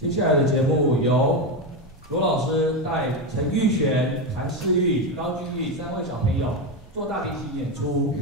接下来的节目由罗老师带陈玉璇、谭世玉、高俊玉三位小朋友做大提琴演出。